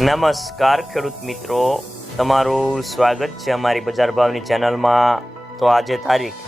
નમસ્કાર, ખેડૂત મિત્રો. તમારું સ્વાગત છે અમારી બજાર ભાવની ચેનલમાં. તો આજે તારીખ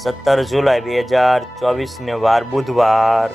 સત્તર જુલાઈ બે હજાર ચોવીસને વાર બુધવાર.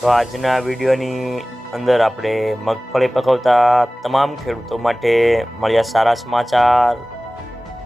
તો આજના વિડીયોની અંદર આપણે મગફળી પકવતા તમામ ખેડૂતો માટે મળ્યા સારા સમાચાર.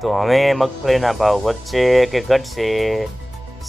તો હવે મગફળીના ભાવ વધશે કે ઘટશે?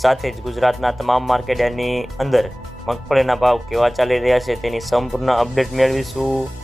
સાથે જ ગુજરાતના તમામ માર્કેટની અંદર મગફળીના ભાવ કેવા ચાલી રહ્યા છે તેની સંપૂર્ણ અપડેટ મેળવીશું.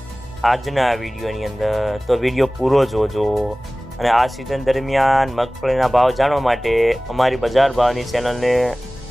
આજના વિડીયોની અંદર તો વીડિયો પૂરો જોજો અને આ સિઝન દરમિયાન મગફળીના ભાવ જાણવા માટે અમારી બજાર ભાવની ચેનલને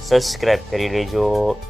સબસ્ક્રાઈબ કરી લેજો.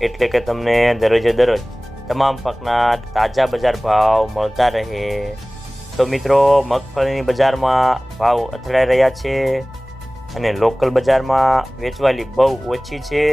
એટલે કે તમને દરરોજે દરરોજ તમામ પાકના તાજા બજાર ભાવ મળતા રહે. તો મિત્રો, મગફળીની બજારમાં ભાવ અથડાઈ રહ્યા છે અને લોકલ બજારમાં વેચવાલી બહુ ઓછી છે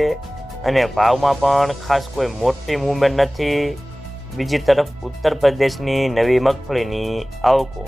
અને ભાવમાં પણ ખાસ કોઈ મોટી મૂવમેન્ટ નથી. બીજી તરફ ઉત્તર પ્રદેશની નવી મગફળીની આવકો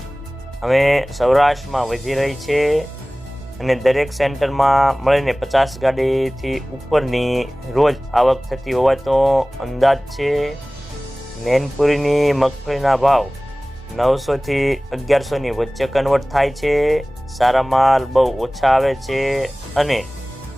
હવે સૌરાષ્ટ્રમાં વધી રહી છે અને દરેક સેન્ટરમાં મળીને પચાસ ગાડીથી ઉપરની રોજ આવક થતી હોવાતો અંદાજ છે. મેનપુરીની મગફળીના ભાવ નવસોથી અગિયારસોની વચ્ચે કન્વર્ટ થાય છે. સારા માલ બહુ ઓછા આવે છે અને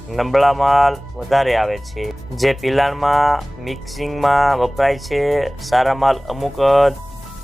નબળા માલ વધારે આવે છે. જે પિલાણમાં, મિક્સિંગમાં વપરાય છે, સારા માલ અમુક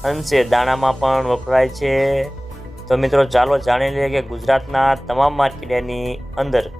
અંશે દાણામાં પણ વપરાય છે. તો મિત્રો, ચાલો જાણી લઈએ કે ગુજરાતના તમામ માર્કેટની અંદર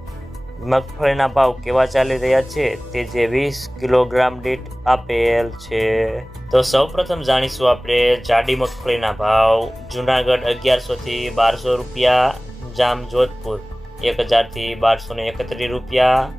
મગફળીના ભાવ કેવા ચાલી રહ્યા છે તે જે વીસ કિલોગ્રામ દીઠ આપેલ છે. તો સૌપ્રથમ જાણીશું આપણે જાડી મગફળીના ભાવ. જુનાગઢ અગિયારસોથી બારસો રૂપિયા જામ જોધપુર એક હજારથી બારસો ને એકત્રીસ રૂપિયા,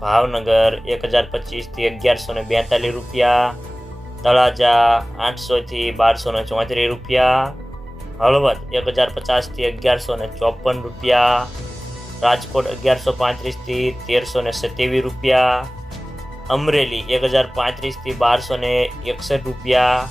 ભાવનગર એક હજાર પચીસથી અગિયારસો ને બેતાલીસ રૂપિયા, તળાજા આઠસોથી બારસો ને ચોત્રીસ રૂપિયા, હળવદ એક હજાર પચાસથી અગિયારસો ને ચોપન રૂપિયા, રાજકોટ અગિયારસો પાંત્રીસથી તેરસો ને સત્યાવીસ રૂપિયા, અમરેલી એક હજાર પાંત્રીસથી બારસો ને એકસઠ રૂપિયા,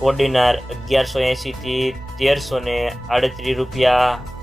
કોડીનાર અગિયારસો એંશીથી તેરસો ને આડત્રીસ રૂપિયા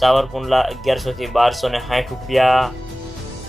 સાવરકુંડલા અગિયારસોથી બારસો ને સાઠ રૂપિયા,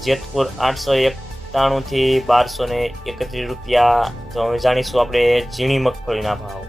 જેતપુર આઠસો એકતાણુંથી બારસો ને એકત્રીસ રૂપિયા. તો હવે જાણીશું આપણે ઝીણી મગફળીના ભાવ.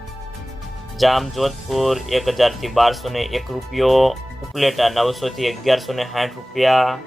જામ જોધપુર એક હજારથી બારસો ને એક રૂપિયો, ઉપલેટા નવસોથી અગિયારસો ને સાઠ રૂપિયા,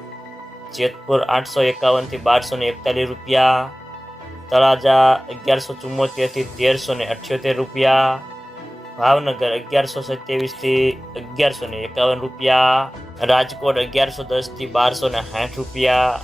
જેતપુર આઠસો એકાવનથી બારસો ને એકતાલીસ રૂપિયા, તળાજા અગિયારસો ચુમ્મોતેરથી તેરસો ને અઠ્યોતેર રૂપિયા ભાવનગર અગિયારસો સત્યાવીસથી અગિયારસો ને એકાવન રૂપિયા, રાજકોટ અગિયારસો દસથી બારસો ને સાઠ રૂપિયા,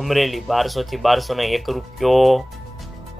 અમરેલી બારસોથી બારસો ને એક રૂપિયો,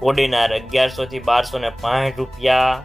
કોડીનાર અગિયારસોથી બારસો ને પાંઠ રૂપિયા,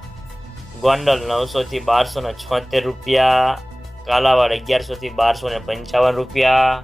ગોંડલ નવસોથી બારસો ને છોતેર રૂપિયા, કાલાવાડ અગિયારસોથી બારસો ને પંચાવન રૂપિયા